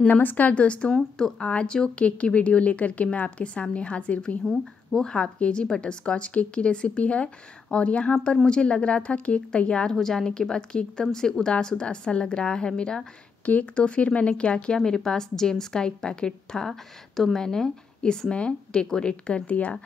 नमस्कार दोस्तों तो आज जो केक की वीडियो लेकर के मैं आपके सामने हाजिर हुई हूँ, वो half K G butter scotch cake की रेसिपी है। और यहाँ पर मुझे लग रहा था केक तैयार हो जाने के बाद कि एकदम से उदास उदास सा लग रहा है मेरा केक तो फिर मैंने क्या किया, मेरे पास जेम्स का एक पैकेट था तो मैंने इसमें डेकोरेट कर दिया।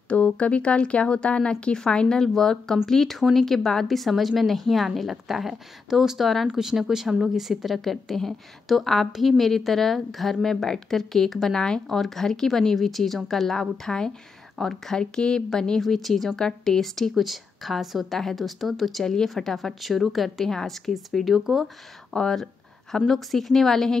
तो कभी काल क्या होता है ना कि फ़ाइनल वर्क कंप्लीट होने के बाद भी समझ में नहीं आने लगता है। तो उस दौरान कुछ ना कुछ हम लोग इसी तरह करते हैं। तो आप भी मेरी तरह घर में बैठकर केक बनाएँ और घर की बनी हुई चीज़ों का लाभ उठाएँ और घर के बने हुई चीज़ों का टेस्ट ही कुछ खास होता है दोस्तों। तो चलिए फटाफट शुरू करते हैं आज की इस वीडियो को और हम लोग सीखने वाले हैं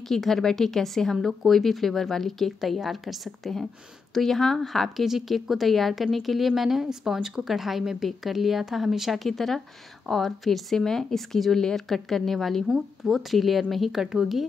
कि घर बैठे कैसे हम लोग कोई भी फ्लेवर वाली केक तैयार कर सकते हैं। तो यहाँ हाफ़ के जी केक को तैयार करने के लिए मैंने स्पॉन्ज को कढ़ाई में बेक कर लिया था हमेशा की तरह और फिर से मैं इसकी जो लेयर कट करने वाली हूँ, वो थ्री लेयर में ही कट होगी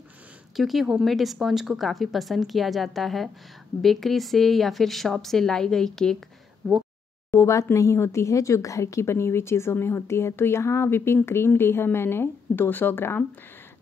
क्योंकि होममेड स्पॉन्ज को काफ़ी पसंद किया जाता है। बेकरी से या फिर शॉप से लाई गई केक वो वो बात नहीं होती है जो घर की बनी हुई चीज़ों में होती है। तो यहाँ विपिंग क्रीम ली है मैंने 200 ग्राम।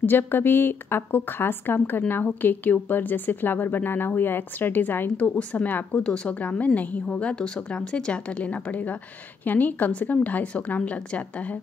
जब कभी आपको ख़ास काम करना हो केक के ऊपर, जैसे फ्लावर बनाना हो या एक्स्ट्रा डिज़ाइन तो उस समय आपको 200 ग्राम में नहीं होगा। 200 ग्राम से ज़्यादा लेना पड़ेगा। यानी कम से कम 250 ग्राम लग जाता है।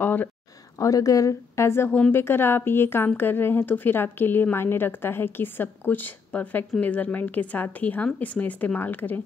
और और अगर एज अ होम बेकर आप ये काम कर रहे हैं तो फिर आपके लिए मायने रखता है कि सब कुछ परफेक्ट मेज़रमेंट के साथ ही हम इसमें इस्तेमाल करें।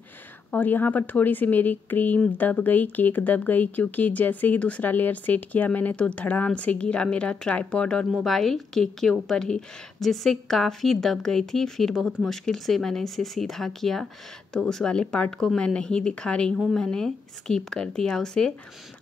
और यहाँ पर थोड़ी सी मेरी क्रीम दब गई, केक दब गई, क्योंकि जैसे ही दूसरा लेयर सेट किया मैंने तो धड़ाम से गिरा मेरा ट्राईपॉड और मोबाइल केक के ऊपर ही, जिससे काफ़ी दब गई थी। फिर बहुत मुश्किल से मैंने इसे सीधा किया। तो उस वाले पार्ट को मैं नहीं दिखा रही हूँ, मैंने स्कीप कर दिया उसे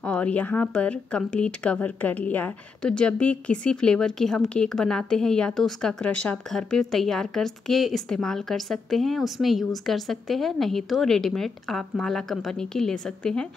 और यहाँ पर कंप्लीट कवर कर लिया। तो जब भी किसी फ्लेवर की हम केक बनाते हैं, या तो उसका क्रश आप घर पे तैयार करके इस्तेमाल कर सकते हैं, उसमें यूज़ कर सकते हैं, नहीं तो रेडीमेड यूनिट आप माला कंपनी की ले सकते हैं।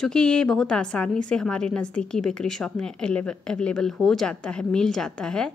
चूँकि ये बहुत आसानी से हमारे नज़दीकी बेकरी शॉप में अवेलेबल हो जाता है, मिल जाता है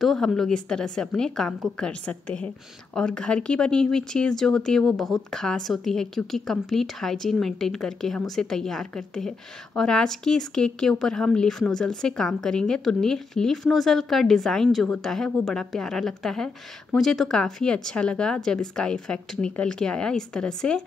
तो हम लोग इस तरह से अपने काम को कर सकते हैं। और घर की बनी हुई चीज़ जो होती है वो बहुत ख़ास होती है, क्योंकि कंप्लीट हाइजीन मेंटेन करके हम उसे तैयार करते हैं। और आज की इस केक के ऊपर हम लीफ नोज़ल से काम करेंगे तो लीफ नोज़ल का डिज़ाइन जो होता है वो बड़ा प्यारा लगता है। मुझे तो काफ़ी अच्छा लगा जब इसका इफ़ेक्ट निकल के आया, इस तरह से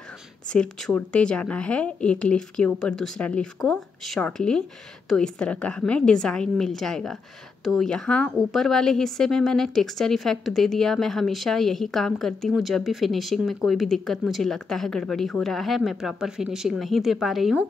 सिर्फ़ छोड़ते जाना है एक लीफ के ऊपर दूसरा लीफ को शॉर्टली तो इस तरह का हमें डिज़ाइन मिल जाएगा। तो यहाँ ऊपर वाले हिस्से में मैंने टेक्सचर इफ़ेक्ट दे दिया। मैं हमेशा यही काम करती हूँ। जब भी फिनिशिंग में कोई भी दिक्कत मुझे लगता है, गड़बड़ी हो रहा है, मैं प्रॉपर फिनिशिंग नहीं दे पा रही हूँ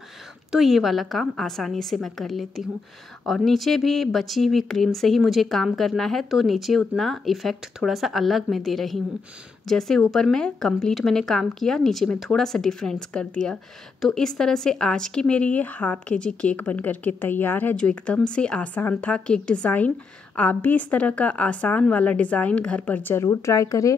तो ये वाला काम आसानी से मैं कर लेती हूँ। और नीचे भी बची हुई क्रीम से ही मुझे काम करना है तो नीचे उतना इफ़ेक्ट थोड़ा सा अलग मैं दे रही हूँ। जैसे ऊपर में कंप्लीट मैंने काम किया, नीचे में थोड़ा सा डिफरेंस कर दिया। तो इस तरह से आज की मेरी ये हाफ़ के जी केक बन करके तैयार है, जो एकदम से आसान था। केक डिज़ाइन, आप भी इस तरह का आसान वाला डिज़ाइन घर पर ज़रूर ट्राई करें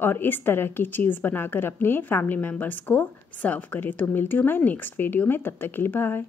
और इस तरह की चीज़ बनाकर अपने फैमिली मेंबर्स को सर्व करें। तो मिलती हूँ मैं नेक्स्ट वीडियो में, तब तक के लिए बाय